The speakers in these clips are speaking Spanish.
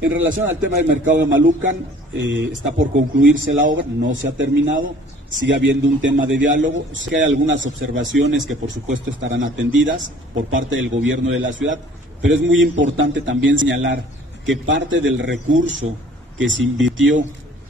En relación al tema del mercado de Malucan, eh, está por concluirse la obra, no se ha terminado, sigue habiendo un tema de diálogo, que hay algunas observaciones que por supuesto estarán atendidas por parte del gobierno de la ciudad, pero es muy importante también señalar que parte del recurso que se invirtió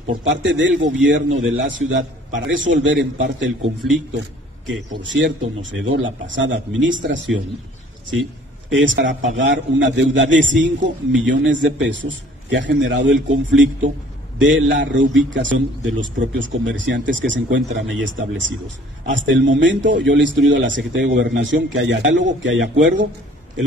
por parte del gobierno de la ciudad para resolver en parte el conflicto que por cierto nos heredó la pasada administración, ¿sí? Es para pagar una deuda de 5 millones de pesos que ha generado el conflicto de la reubicación de los propios comerciantes que se encuentran ahí establecidos. Hasta el momento yo le he instruido a la Secretaría de Gobernación que haya diálogo, que haya acuerdo. El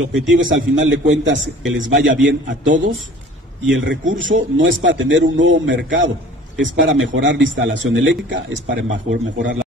objetivo es al final de cuentas que les vaya bien a todos y el recurso no es para tener un nuevo mercado, es para mejorar la instalación eléctrica, es para mejorar la